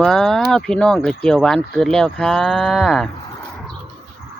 ว้าวพี่น้องกระเจียวหวานเกิดแล้วค่ะ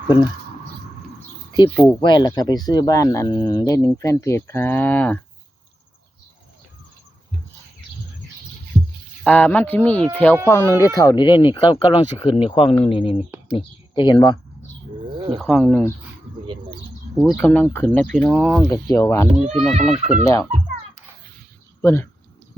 คุณที่ปลูกไว้ล่ะค่ะ ไปซื้อบ้านอันได้หนึ่งแฟนเพจค่ะ อ่ามันจะมีอีกแถวคลองหนึ่งที่เท่านี้ได้นี่ก็กำลังสิขึ้นนี่คลองหนึ่งนี่นี่นี่นี่จะเห็นบ่นี่คลองหนึ่งอุ้ยกำลังขึ้นนะพี่น้องกระเจียวหวานนี่พี่น้องกำลังขึ้นแล้วเพิ่น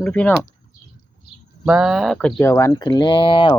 นี่พี่น้อง บ้าก็เจียวหวานขึ้นแล้ว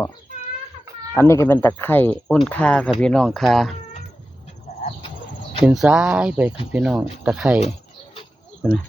อันนี้ก็เป็นตะไคร่อ้นคาค่ะพี่น้องค่ะเป็นซ้ายไปค่ะพี่น้องตะไคร่พุ่นะ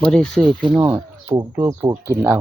บ่ได้ซื้อพี่น้องปลูกดูปลูกกินเอา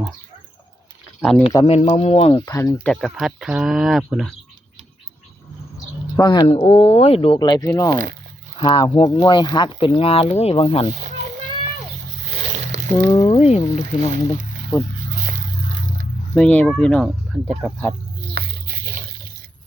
อันนี้ก็เป็นมะม่วงพันจักรพรรดิค่ะพุ่นะบางหันโอ้ยดอกไหลายพี่น้องหาหกหน่วยหักเป็นงาเลยบางหัน เอ้ยมึงดูพี่น้องมึงดูคุณไม่ใหญ่บ่พี่น้อง พันจักรพรรดิ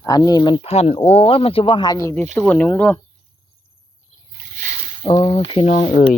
อันนี้มันพัน โอ้ยมันจะว่าหักอีกที่ตู้นี่มึงดูโอ้พี่น้องเอ่ย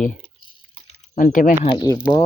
มันจะไม่หักอีกบ่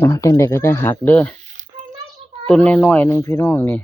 อ๋อจังใดก็จะหักเด้อต้นน้อยๆหนึ่งพี่น้องนี่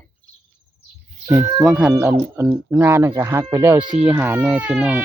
นี่ว่างหันอันอันงานนั่นก็หักไปแล้วสี่หาหน่วยพี่น้อง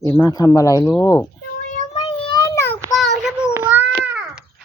เอ็มมาทำอะไรลูก ยังไม่เล่นหนังเปล่าสบู่อะ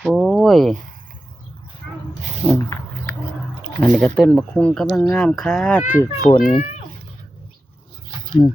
โอ้ยอืมอันนี้ก็ต้นมะคุงกำลังงามค่ะถือฝนอืม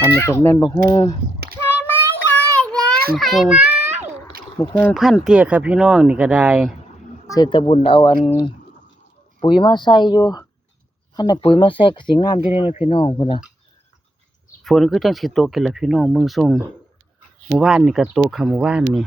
อันนี้ก็แม่นมะคุงใช่ไหมยายอีกแล้วมะคุงมะคุงพันเตี้ยค่ะพี่น้องนี่ก็ได้เศรษฐบุญเอาอันปุ๋ยมาใส่อยู่ ขันเอาปุ๋ยมาใส่ก็สิงามอยู่นี่นะพี่น้องคนน่ะฝนคือจังสิตกกันละพี่น้องเมืองส่งเมื่อวานนี่ก็ตค่ะเมื่อวานนี่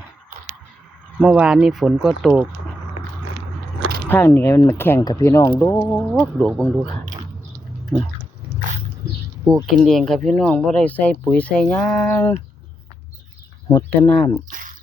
เมื่อวานนี่ฝนก็ตกภาคนี้มันมาแข่งกับพี่น้องโดกโดกบังดูค่ะปลูกกินเองค่ะพี่น้องบ่ได้ใส่ปุ๋ยใส่หยางหดแต่น้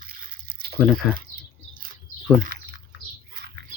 ำคุณนะคะคุณ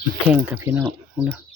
มาแข่งกับพี่น้องคุณนะ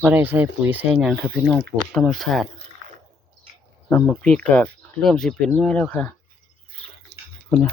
บ่ได้ใส่ปุ๋ยใส่หยางค่ะพี่น้องปลูกธรรมชาติแล้วหมกพริกก็เริ่มสิเป็นน้อยแล้วค่ะคุณนะ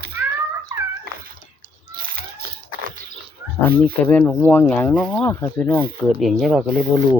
อันนี้ก็เป็นหมกม่วงหยังเนาะค่ะพี่น้องเกิดเองยายว่าก็เลยบ่รู้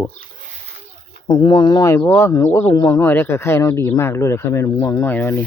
หมกม่วงน้อยบ่หือโอ้ยหมกม่วงน้อยได้ก็ไข่เนาะดีมากเลยเลยค่ะแม่นหมกม่วงน้อยแล้วนี่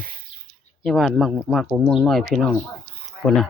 ยายว่ามากมากกว่าม่วงน้อยพี่น้องคนน่ะ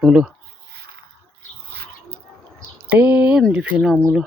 มึงดูเต็มอยู่พี่น้องมึงดู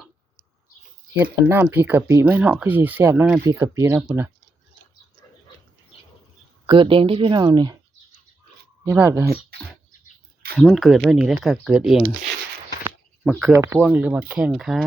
เฮ็ดอันน้ำพริกกะปิไหมเนาะคือสิแซ่บน้ำพริกกะปินะพุ่นน่ะเกิดเองที่พี่น้องนี่ยายว่าก็เฮ็ดให้มันเกิดไว้นี่แล้วก็เกิดเองมะเขือพวงหรือมะแข้งค่ะ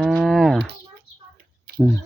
อืม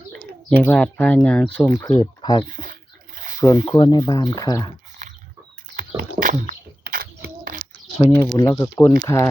ยายวาดพายางส้มพืชผักสวนครัวในบ้านค่ะอืมวันนี้บุญแล้วก็ก้นค่ะ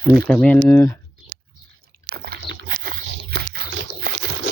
อันนี้ก็เป็น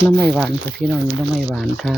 น้ำไม้หวานค่ะพี่น้องนี่น้ำไม้หวานค่ะ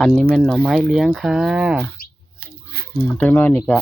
อันนี้เป็นหน่อไม้เลี้ยงค่ะ อืมจังน้อยนี่ก็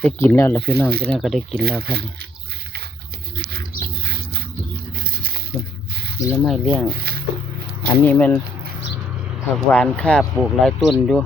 ได้กินแล้วล่ะพี่น้องจังน้อยก็ได้กินแล้วค่ะนี่มีน้ำไม้เลี้ยง อันนี้มันผักหวานค่าปลูกหลายต้นอยู่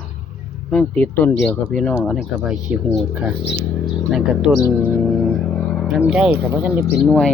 แม่งติดต้นเดียวกับพี่น้อง อันนี้ก็ใบขี้หูดค่ะนั่นก็ต้นลำไยแต่ว่าฉันได้เป็นหน่วย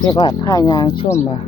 เรียกว่าผ้ายางชุ่มมา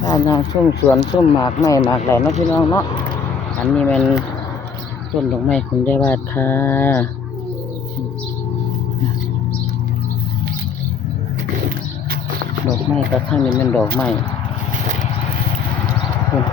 ผ้ายางชุ่มสวนชุ่มหมากไม้หมากไหลเนะพี่น้องเนาะอันนี้มันต้นดอกไม้คุณได้วาดค่ะดอกไม้ก็ข้างนี้มันดอกไม้เพิ่น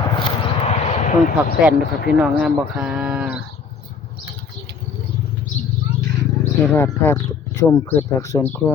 เพิ่งผักแป้นด้วยค่ะพี่น้องงามบ่ค่ะเรียกว่าภาพชมพืชผักสวนครัว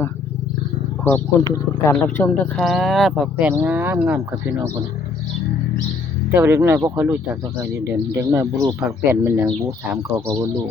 ขอบคุณทุกๆการรับชมด้วยค่ะผักแป้นงามงามครับพี่น้องคนแต่ว่าเด็กน้อยพวกเขารู้จักก็เค่ะเดี๋ยวเด็กน้อยบุรุษผักแป้นมันหยังบุถามเขาก็บุรู้